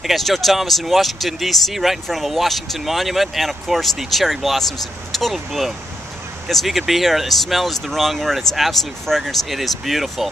Hey guys, Joe Thomas in Washington, D.C., right in front of the Washington Monument, and of course the cherry blossoms in total bloom. Guess if you could be here, the smell is the wrong word, it's absolute fragrance, it is beautiful.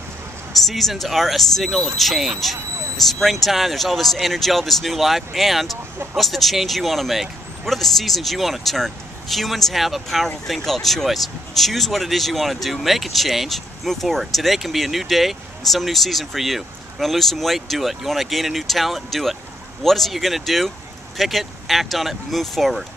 Seasons are a signal of change. It's springtime, there's all this energy, all this new life, and what's the change you want to make? What are the seasons you want to turn? Humans have a powerful thing called choice. Choose what it is you want to do, make a change, move forward. Today can be a new day and some new season for you. You want to lose some weight? Do it. You want to gain a new talent? Do it. What is it you're going to do? Pick it, act on it, move forward.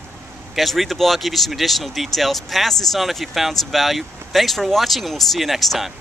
Guys, read the blog, give you some additional details. Pass this on if you found some value. Thanks for watching, and we'll see you next time.